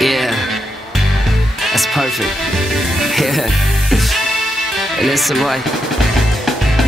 Yeah, that's perfect. Yeah, hey, listen, boy.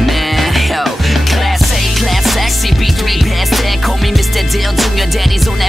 Man, yo, class A, class X, CP3, past that. Call me Mr. Deal, Junior, daddy's on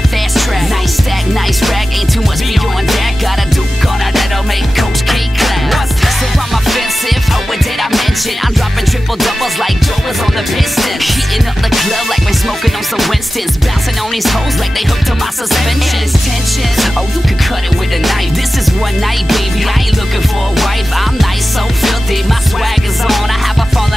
Russell Winston's bouncing on these hoes like they hooked up by suspension. And it's tension. Oh, you could cut it with a knife.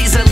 season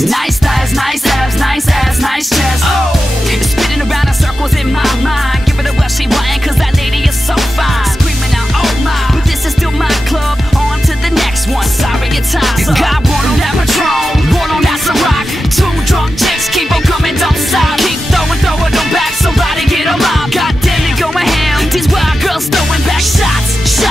Nice thighs, nice abs, nice ass,